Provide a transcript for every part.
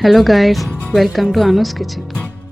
Hello guys welcome to Anu's kitchen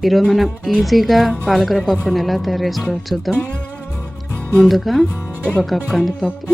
ఈరోజు మనం ఈజీగా పాలకూర పప్పును ఎలా తయారు చేసుకోవాలో చూద్దాం. ముందుగా ఒక కప్ కందిపప్పు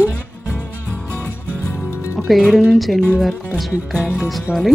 ఒక ఏడు నుంచి ఎనిమిది వరకు పచ్చిమిరపకాయలు తీసుకోవాలి.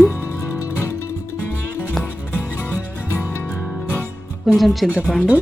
కొంచెం చింతపండు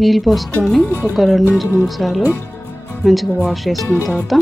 నీళ్ళు పోసుకొని ఒక రెండు నుంచి మూడు సార్లు మంచిగా వాష్ చేసుకున్న తర్వాత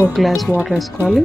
ఒక గ్లాస్ వాటర్ వేసుకోవాలి.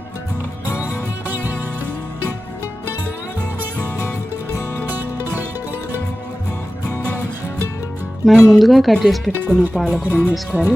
మనం ముందుగా కట్ చేసి పెట్టుకున్న పాలకూరను వేసుకోవాలి.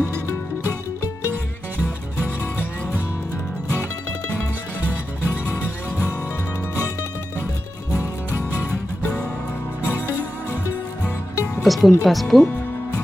ఒక స్పూన్ పసుపు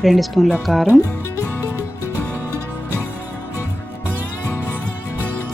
రెండు స్పూన్ల కారం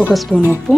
ఒక స్పూన్ ఉప్పు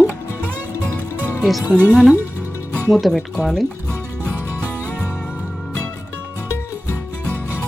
వేసుకొని మనం మూత పెట్టుకోవాలి.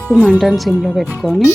ఉప్పు మంటను సిమ్లో పెట్టుకొని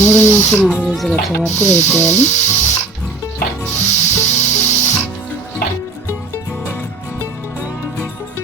మూడు నుంచి నాలుగు విజులు వచ్చే వరకు వెయిట్ చేయాలి.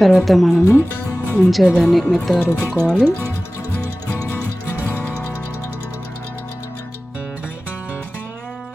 తర్వాత మనము మంచిగా దాన్ని మెత్తగా రుబ్బుకోవాలి.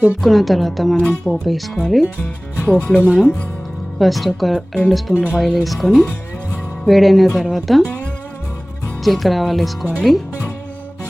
రుబ్బుకున్న తర్వాత మనం పోపు వేసుకోవాలి. పోపులో మనం ఫస్ట్ ఒక రెండు స్పూన్లు ఆయిల్ వేసుకొని వేడైన తర్వాత జీలకర్ర ఆవాలు వేసుకోవాలి.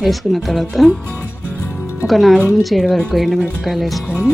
వేసుకున్న తర్వాత ఒక నాలుగు నుంచి ఏడు వరకు ఎండుమిరపకాయలు వేసుకొని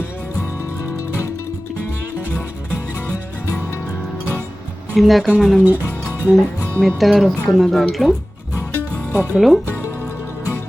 ఇందాక మనము మెత్తగా రుబ్బుకున్న దాంట్లో పప్పులో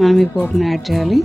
మనం ఈ పోపును యాడ్ చేయాలి.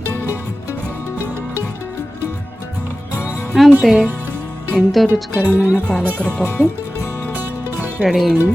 అంతే. ఎంతో రుచికరమైన పాలకూర పప్పు రెడీ అయింది.